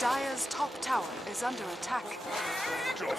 Dire's top tower is under attack. Triple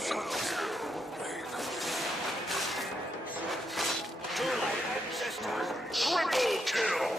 kill!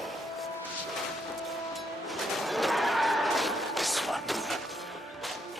This one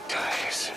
dies.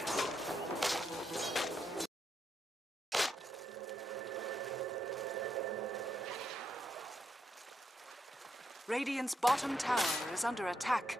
Radiant's bottom tower is under attack.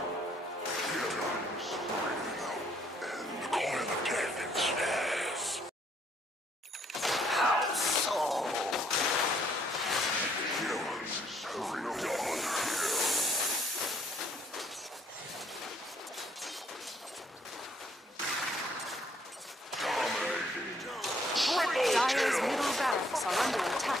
Dire's middle barracks are under attack.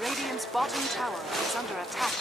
Radiant's bottom tower is under attack.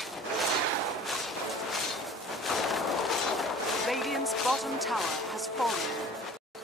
Radiant's bottom tower has fallen.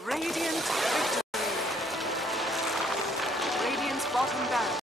Radiant victory. Radiant's bottom barracks